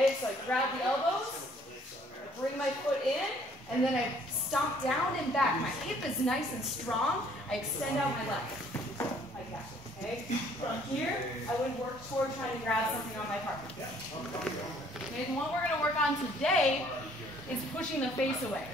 Okay, so I grab the elbows, bring my foot in, and then I stomp down and back. My hip is nice and strong. I extend out my leg. Okay? From here, I would work toward trying to grab something on my partner. Okay, and what we're going to work on today is pushing the face away.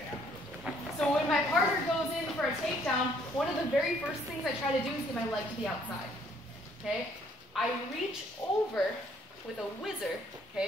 So when my partner goes in for a takedown, one of the very first things I try to do is get my leg to the outside. Okay? I reach over with a whizzer, okay,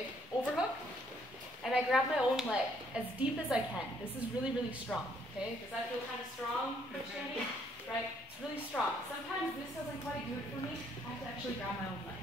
I grab my own leg as deep as I can. This is really, really strong, okay? Does that feel kind of strong, Christianity? Mm-hmm. Right? It's really strong. Sometimes this doesn't quite do it for me. I have to actually grab my own leg,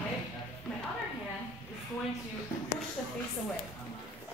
okay? My other hand is going to push the face away.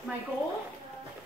My goal,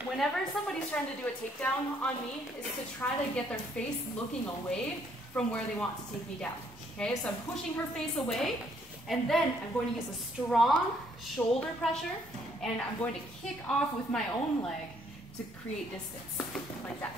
whenever somebody's trying to do a takedown on me, is to try to get their face looking away from where they want to take me down. Okay, so I'm pushing her face away, and then I'm going to use a strong shoulder pressure, and I'm going to kick off with my own leg to create distance, like that.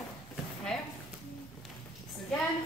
Okay? So again,